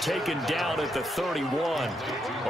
Taken down at the 31.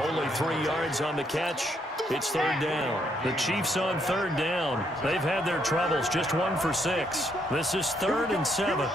Only three yards on the catch. It's third down. The Chiefs on third down. They've had their troubles. Just one for six. This is third and seven.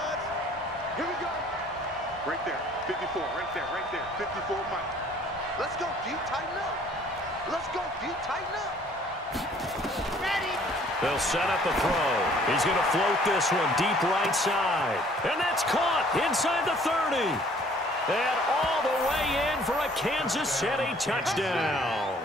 Here we go. Right there. 54. Right there. Right there. 54 Mike. Let's go, D. Tighten up. Let's go, D. Tighten up. Ready. They'll set up a throw. He's going to float this one deep right side. And that's caught inside the 30. And all the way in for a Kansas City touchdown.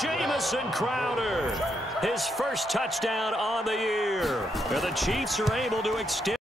Jamison Crowder, his first touchdown on the year. And the Chiefs are able to extend.